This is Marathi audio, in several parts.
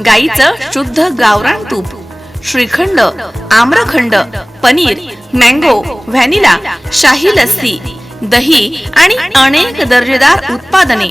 गाईचं शुद्ध गावरान तूप श्रीखंड आम्रखंड पनीर मँगो व्हॅनिला शाही लस्सी दही आणि अनेक दर्जेदार उत्पादने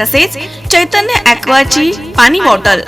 तसेच चैतन्य ॲक्वाची पाणी बॉटल.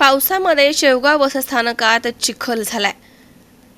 पावसामध्ये शेवगाव बसस्थानकात चिखल झालाय.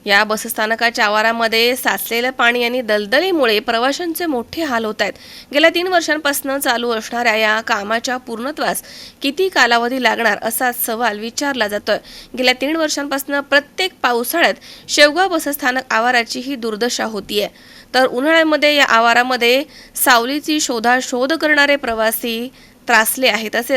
या बसस्थानकाच्या आवारामध्ये साचलेलं पाणी आणि दलदलीमुळे प्रवाशांचे मोठे हाल होत आहेत. गेल्या तीन वर्षांपासून चालू असणाऱ्या या कामाच्या पूर्णत्वास किती कालावधी लागणार असा सवाल विचारला जातोय. गेल्या तीन वर्षांपासून प्रत्येक पावसाळ्यात शेवगाव बसस्थानक आवाराची ही दुर्दशा होतीये. तर उन्हाळ्यामध्ये या आवारामध्ये सावलीची शोधाशोध करणारे प्रवासी त्रासले आहेत. असे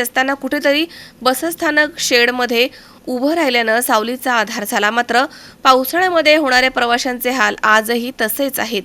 असताना कुठेतरी बसस्थानक शेडमध्ये उभं राहिल्यानं सावलीचा आधार झाला मात्र पावसाळ्यामध्ये होणारे प्रवाशांचे हाल आजही तसेच आहेत.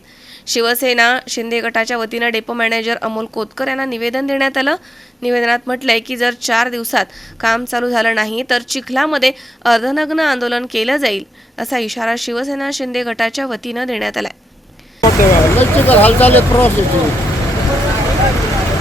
शिवसेना शिंदे गटाच्या वतीनं डेपो मॅनेजर अमोल कोतकर यांना निवेदन देण्यात आलं. निवेदनात म्हटलंय की जर चार दिवसात काम चालू झालं नाही तर चिखलामध्ये अर्धनग्न आंदोलन केलं जाईल असा इशारा शिवसेना शिंदे गटाच्या वतीनं देण्यात आलाय.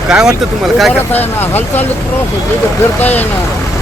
काय वाटतं तुम्हाला? काय आहे ना हालचाल फिरता येणार.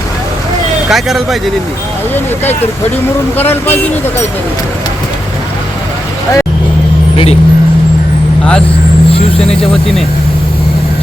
काय करायला पाहिजे यांनी ये नाही काहीतरी खडी मुरून करायला पाहिजे नाही तर काहीतरी. रेडी. आज शिवसेनेच्या वतीने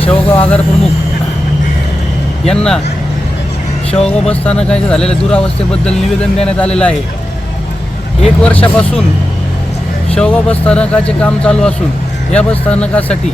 शेवगाव आगार प्रमुख यांना शेवगाव बस स्थानकाच्या झालेल्या दुरावस्थेबद्दल निवेदन देण्यात आलेलं आहे. एक वर्षापासून शेवगाव बस स्थानकाचे काम चालू असून या बस स्थानकासाठी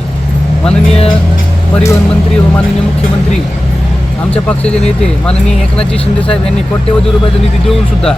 माननीय परिवहन मंत्री व माननीय मुख्यमंत्री आमच्या पक्षाचे नेते माननीय एकनाथजी शिंदेसाहेब यांनी कोट्यवधी रुपयाचा निधी देऊन सुद्धा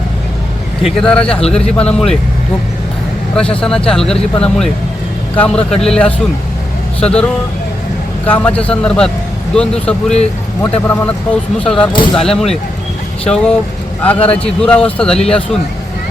ठेकेदाराच्या हलगर्जीपणामुळे व प्रशासनाच्या हलगर्जीपणामुळे काम रखडलेले असून सदर कामाच्या संदर्भात दोन दिवसापूर्वी मोठ्या प्रमाणात पाऊस मुसळधार पाऊस झाल्यामुळे शेवगाव आगाराची दुरावस्था झालेली असून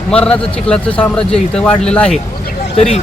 मरणाचं चिखलाचं साम्राज्य इथं वाढलेलं आहे. तरी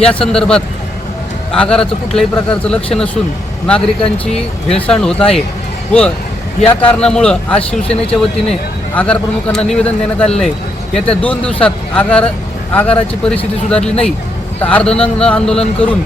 या संदर्भात आगाराचं कुठल्याही प्रकारचं लक्ष नसून नागरिकांची भेळसांड होत आहे. व या कारणामुळं आज शिवसेनेच्या वतीने आगार प्रमुखांना निवेदन देण्यात आलेलं आहे. येत्या दोन दिवसात आगार आगाराची परिस्थिती सुधारली नाही तर अर्धनग्न आंदोलन करून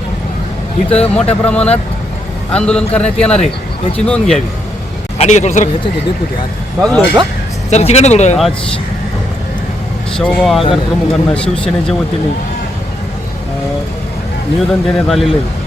इथं मोठ्या प्रमाणात आंदोलन करण्यात येणार आहे याची नोंद घ्यावी. आणि थोडं बाजूला हो का? सर तिकडे थोडं. आज शेवगाव आगार प्रमुखांना शिवसेनेच्या वतीने निवेदन देण्यात आलेलं आहे.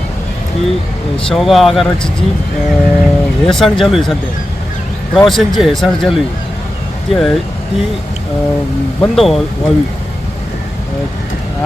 की शेवगाव आगाराची जी अ, हेळसांड चालू आहे सध्या प्रवाशांची हेळसांड चालू आहे ती ती बंद व्हा व्हावी.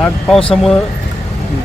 आज पावसामुळं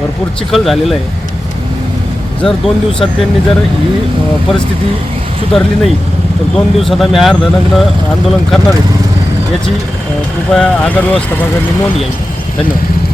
भरपूर चिखल झालेलं आहे. जर दोन दिवसात त्यांनी जर ही परिस्थिती सुधारली नाही तर दोन दिवसात आम्ही अर्धनग्न आंदोलन करणार आहे. याची कृपया आगार व्यवस्थापकांनी नोंद घ्यावी. धन्यवाद.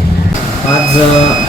आज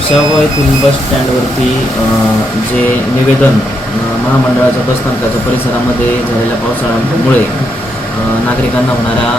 शेवगाव येथील बस स्टँडवरती जे निवेदन महामंडळाच्या बसस्थानकाच्या परिसरामध्ये झालेल्या पावसाळ्यामुळे नागरिकांना होणाऱ्या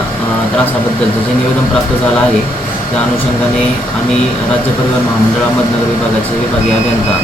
त्रासाबद्दल त्रासाबद्दलचं जे निवेदन प्राप्त झालं आहे त्या अनुषंगाने आम्ही राज्य परिवहन महामंडळ अहमदनगर विभागाचे विभागीय अभियंता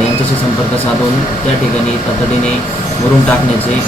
यांच्याशी संपर्क साधून त्या ठिकाणी तातडीने भरून टाकण्याचे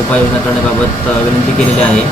उपाययोजना करण्याबाबत विनंती केलेली आहे.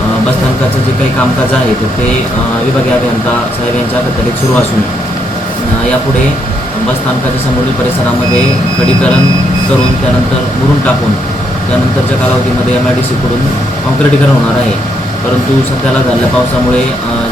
बसस्थानकाचं जे काही कामकाज आहे तर ते विभागीय अभियंता साहेब यांच्या अखत्यारीत सुरू असून यापुढे बसस्थानकाच्या समोरील परिसरामध्ये खडीकरण करून त्यानंतर मुरून टाकून त्यानंतरच्या कालावधीमध्ये एम आय डी सीकडून कॉन्क्रिटीकरण होणार आहे. परंतु सध्याला झालेल्या पावसामुळे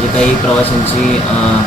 जे काही प्रवाशांची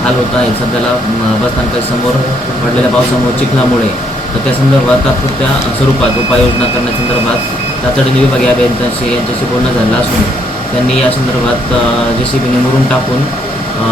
हाल होत आहेत सध्याला बसस्थानकासमोर बसस्थानकाच्या समोर पडलेल्या पावसामुळे चिखलामुळे तर त्या संदर्भात तात्पुरत्या स्वरूपात उपाययोजना करण्यासंदर्भात तातडीने विभागीय अभियंत्यांशी यांच्याशी बोलणं झालं असून त्यांनी या संदर्भात जे सी बीने मुरुम टाकून अ,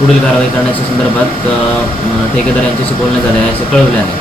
पुढील कारवाई करण्याच्या संदर्भात ठेकेदार यांच्याशी बोलणे झाले आहे असे कळवले आहे.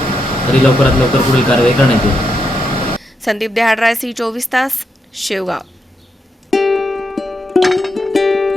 तरी लवकरात लवकर पुढील कारवाई करण्यात येईल. संदीप देहाडराय सी चोवीस तास शेवगाव.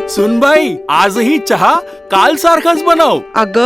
सुनबाई आजही चहा काल सारखाच बनव. अग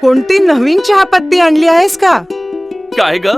कोणती नवीन चहापत्ती आणली आहेस का? काय ग?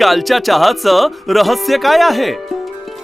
कालच्या चहाचं रहस्य काय आहे?